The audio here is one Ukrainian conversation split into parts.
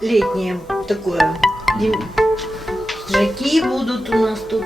летнее такое. Пиджаки будут у нас тут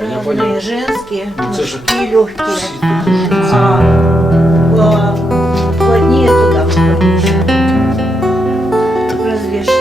разные, женские, мужские, легкие. А по- плотнее туда развешивать.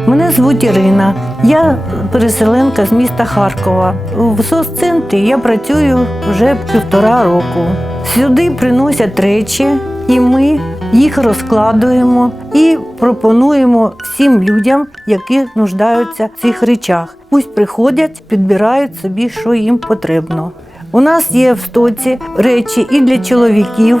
Мене звуть Ірина. Я переселенка з міста Харкова. В соццентрі я працюю вже півтора року. Сюди приносять речі, і ми їх розкладуємо і пропонуємо всім людям, які нуждаються в цих речах. Пусть приходять, підбирають собі, що їм потрібно. У нас є в стоці речі і для чоловіків,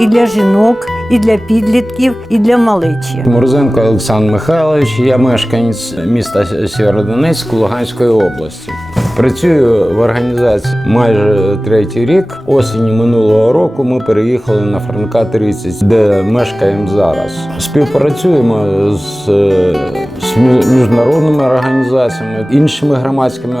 і для жінок, і для підлітків, і для малечі. Морозенко Олександр Михайлович, я мешканець міста Сєвєродонецьк Луганської області. Працюю в організації майже третій рік. Осені минулого року ми переїхали на Франка 30, де мешкаємо зараз. Співпрацюємо з, е, з міжнародними організаціями, іншими громадськими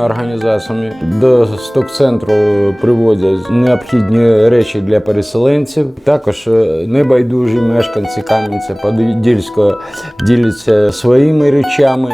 організаціями. До сток-центру приводять необхідні речі для переселенців. Також е, небайдужі мешканці Кам'янця-Подільського діляться своїми речами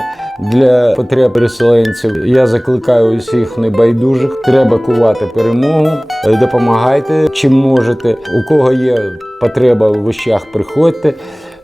для потреб переселенців. Я закликаю усіх небайдужих. Треба кувати перемогу. Е, Допомагайте чим можете. У кого є потреба в вещах, приходьте.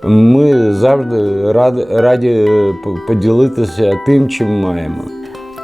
Ми завжди раді, раді е, поділитися тим, чим маємо.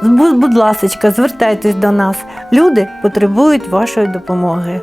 Будь, будь ласка, звертайтесь до нас. Люди потребують вашої допомоги.